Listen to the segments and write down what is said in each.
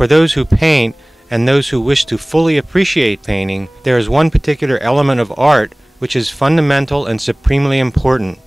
For those who paint and those who wish to fully appreciate painting, there is one particular element of art which is fundamental and supremely important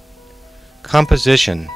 composition.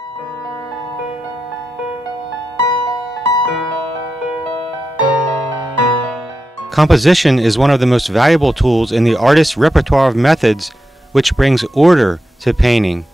Composition is one of the most valuable tools in the artist's repertoire of methods which brings order to painting.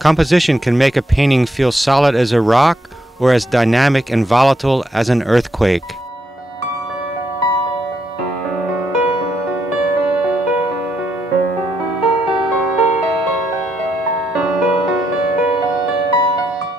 Composition can make a painting feel solid as a rock or as dynamic and volatile as an earthquake.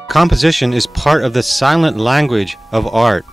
Composition is part of the silent language of art.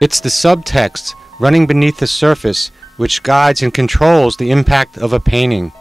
It's the subtext running beneath the surface which guides and controls the impact of a painting.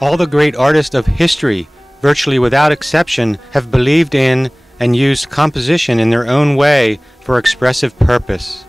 All the great artists of history, virtually without exception, have believed in and used composition in their own way for expressive purpose.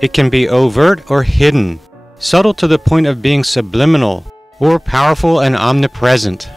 It can be overt or hidden, subtle to the point of being subliminal, or powerful and omnipresent.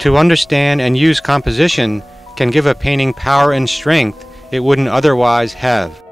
To understand and use composition can give a painting power and strength it wouldn't otherwise have.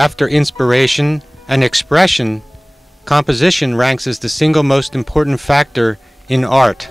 After inspiration and expression, composition ranks as the single most important factor in art.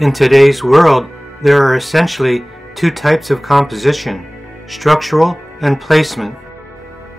In today's world, there are essentially two types of composition structural and placement.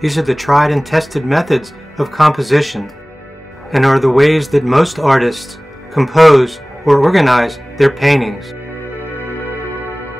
These are the tried and tested methods of composition and are the ways that most artists compose or organize their paintings.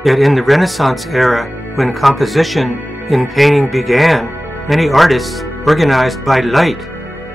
Yet in the Renaissance era, when composition in painting began, many artists organized by light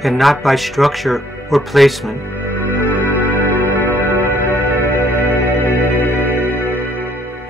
and not by structure or placement.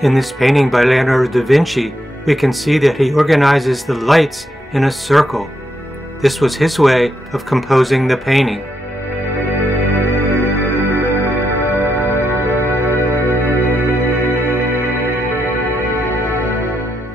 In this painting by Leonardo da Vinci, we can see that he organizes the lights in a circle this was his way of composing the painting.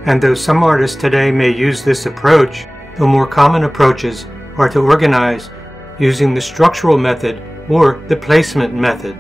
And though some artists today may use this approach, the more common approaches are to organize using the structural method or the placement method.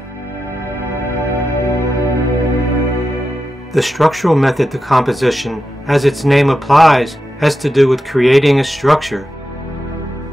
The structural method to composition, as its name applies, has to do with creating a structure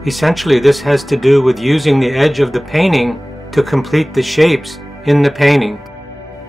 Essentially, this has to do with using the edge of the painting to complete the shapes in the painting,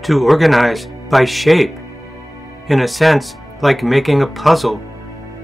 to organize by shape, in a sense like making a puzzle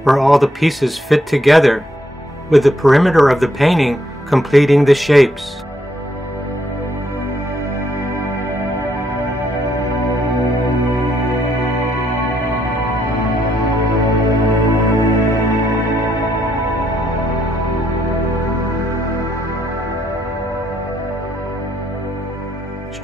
where all the pieces fit together, with the perimeter of the painting completing the shapes.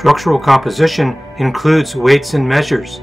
Structural composition includes weights and measures,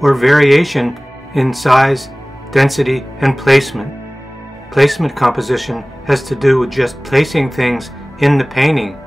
or variation in size, density, and placement. Placement composition has to do with just placing things in the painting,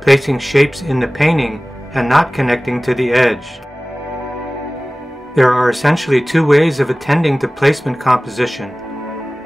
placing shapes in the painting, and not connecting to the edge. There are essentially two ways of attending to placement composition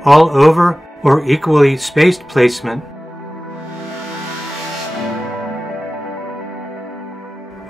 all over or equally spaced placement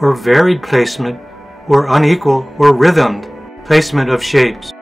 or varied placement or unequal or rhythmed placement of shapes.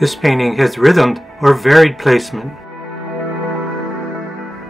This painting has rhythmed or varied placement.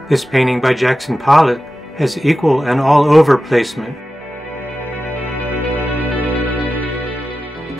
This painting by Jackson Pollock has equal and all-over placement.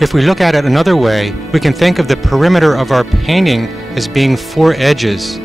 If we look at it another way, we can think of the perimeter of our painting as being four edges.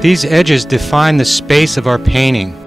These edges define the space of our painting.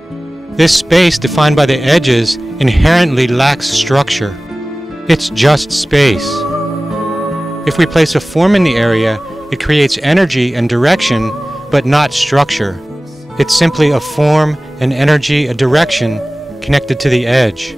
This space, defined by the edges, inherently lacks structure. It's just space. If we place a form in the area, it creates energy and direction, but not structure. It's simply a form, an energy, a direction connected to the edge.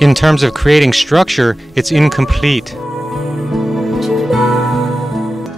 In terms of creating structure, it's incomplete.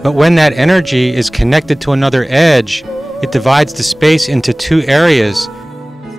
But when that energy is connected to another edge, it divides the space into two areas,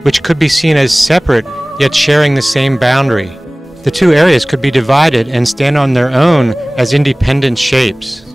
which could be seen as separate yet sharing the same boundary. The two areas could be divided and stand on their own as independent shapes.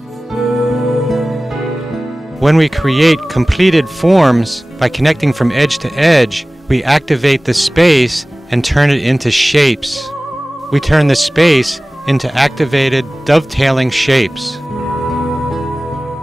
When we create completed forms by connecting from edge to edge, we activate the space and turn it into shapes. We turn the space into activated dovetailing shapes.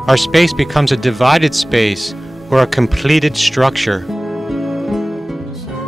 Our space becomes a divided space or a completed structure.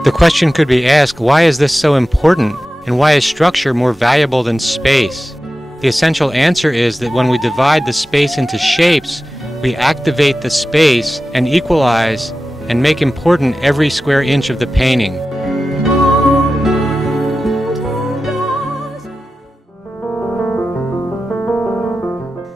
The question could be asked, why is this so important? And why is structure more valuable than space? The essential answer is that when we divide the space into shapes, we activate the space and equalize and make important every square inch of the painting.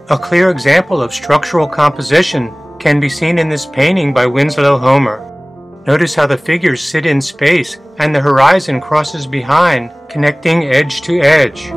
A clear example of structural composition can be seen in this painting by Winslow Homer. Notice how the figures sit in space and the horizon crosses behind, connecting edge to edge.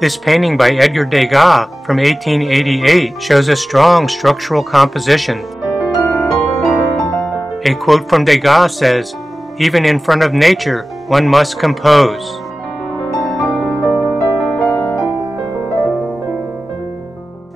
This painting by Edgar Degas from 1888 shows a strong structural composition. A quote from Degas says, Even in front of nature, one must compose.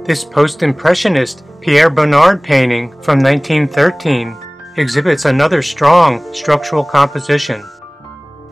This post-impressionist Pierre Bonnard painting from 1913 exhibits another strong structural composition.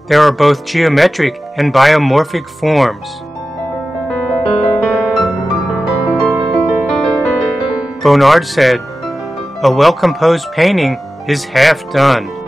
There are both geometric and biomorphic forms. Bonnard said, A well-composed painting is half done.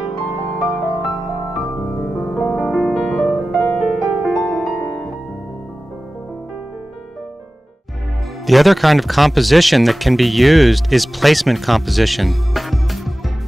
The other kind of composition that can be used is placement composition.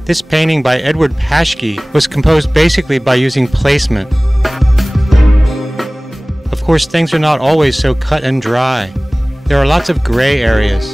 This painting by Edward Paschke was composed basically by using placement. Of course, things are not always so cut and dry. There are lots of gray areas.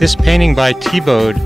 This painting by Thiebaud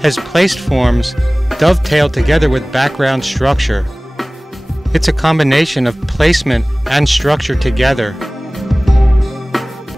has placed forms dovetailed together with background structure. It's a combination of placement and structure together.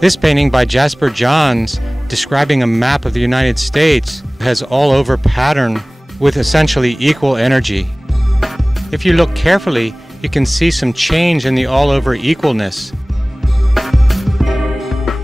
This painting by Jasper Johns, describing a map of the United States, has all over pattern with essentially equal energy. If you look carefully, you can see some change in the all over equalness.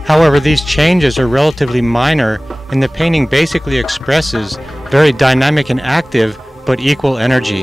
However, these changes are relatively minor, and the painting basically expresses very dynamic and active but equal energy.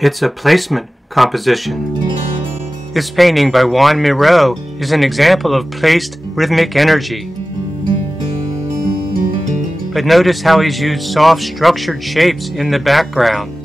It's a placement composition. This painting by Juan Miró is an example of placed rhythmic energy. But notice how he's used soft structured shapes in the background.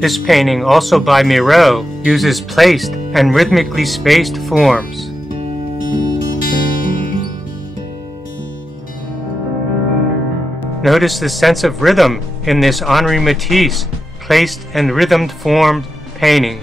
This painting, also by Miró, uses placed and rhythmically spaced forms. Notice the sense of rhythm in this Henri Matisse placed and rhythmed formed painting.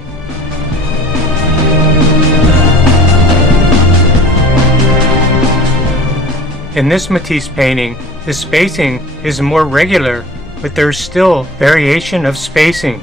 In this Matisse painting, the spacing is more regular, but there's still variation of spacing.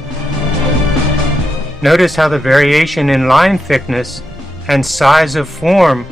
Notice how the variation in line thickness and size of form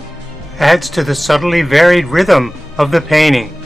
adds to the subtly varied rhythm of the painting.